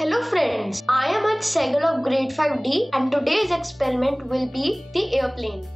Hello friends, I am at Segal of grade 5D and today's experiment will be the airplane.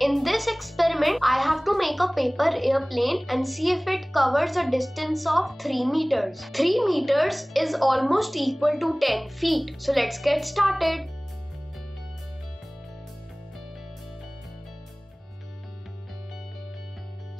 In this experiment, I have to make a paper airplane and see if it covers a distance of 3 meters. 3 meters is almost equal to 10 feet. So let's get started.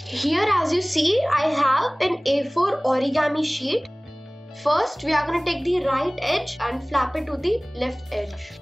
Here as you see, I have an A4 origami sheet. First, we are going to take the right edge and flap it to the left edge.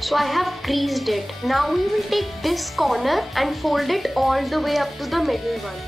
So I have creased it. Now we will take this corner and fold it all the way up to the middle one.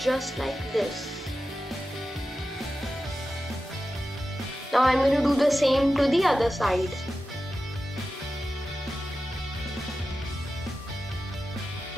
Just like this. Now I'm going to do the same to the other side.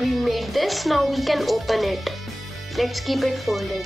We made this, now we can open it. Let's keep it folded.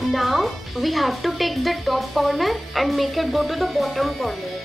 Now we have to take the top corner and make it go to the bottom corner.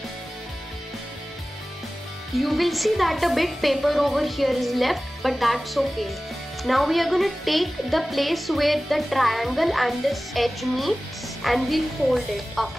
You will see that a bit paper over here is left but that's okay. Now we are going to take the place where the triangle and this edge meets and we fold it up.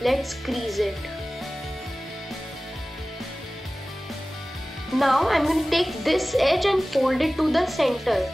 Let's crease it. Now I'm going to take this edge and fold it to the center.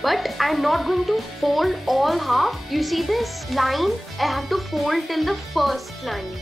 But I'm not going to fold all half. You see this line? I have to fold till the first line.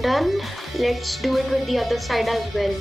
Done. Let's do it with the other side as well.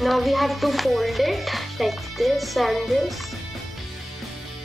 Now we have to fold it like this and this.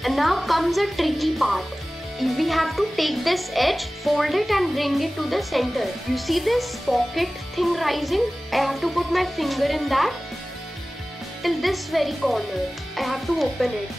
And now comes a tricky part we have to take this edge, fold it and bring it to the center. You see this pocket thing rising? I have to put my finger in that till this very corner. I have to open it.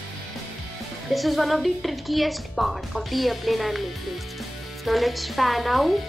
This is one of the trickiest part of the airplane I'm making. Now let's fan out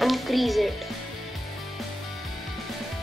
and crease it.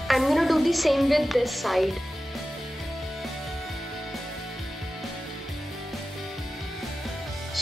I'm gonna do the same with this side.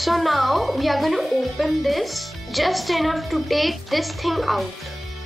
So now we are going to open this just enough to take this thing out.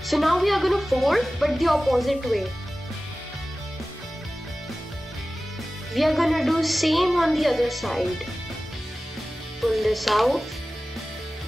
So now we are going to fold but the opposite way. We are going to do same on the other side. Pull this out.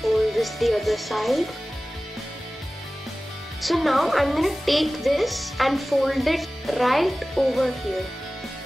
Hold this the other side. So now I'm going to take this and fold it right over here.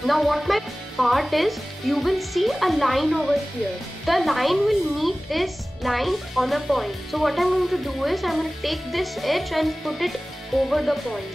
Now what my part is, you will see a line over here. The line will meet this line on a point. So what I'm going to do is, I'm going to take this edge and put it over the point.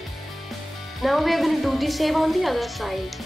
Now we are going to do the same on the other side.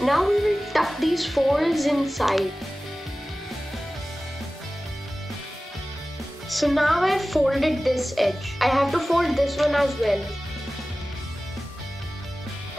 Now we will tuck these folds inside. So now I've folded this edge. I have to fold this one as well.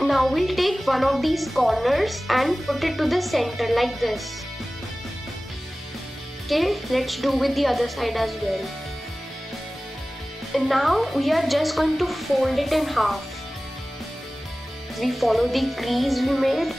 Now we'll take one of these corners and put it to the center like this. Okay, let's do with the other side as well. And now we are just going to fold it in half. We follow the crease we made.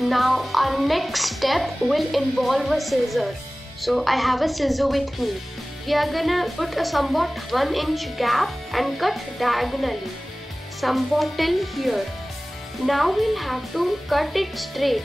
Now our next step will involve a scissor. So I have a scissor with me. We are gonna put a somewhat 1 inch gap and cut diagonally somewhat till here. Now we'll have to cut it straight.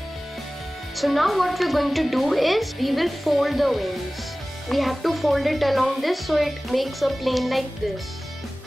So now what we're going to do is we will fold the wings. We have to fold it along this so it makes a plane like this.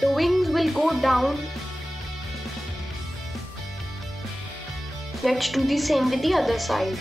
The wings will go down. Let's do the same with the other side.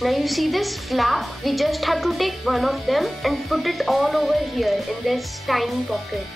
Now you see this flap, we just have to take one of them and put it all over here in this tiny pocket.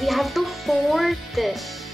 we have to fold this.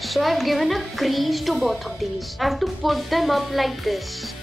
So I've given a crease to both of these. I have to put them up like this.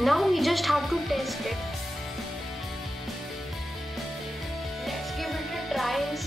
Now we just have to test it.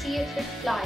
see if it flies.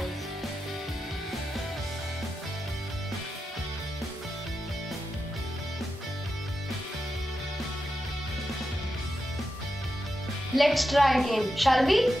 Let's try again, shall we?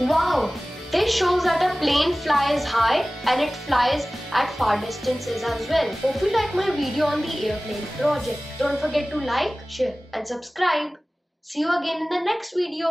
Wow, this shows that a plane flies high and it flies at far distances as well. Hope you like my video on the airplane project. Don't forget to like, share and subscribe. See you again in the next video.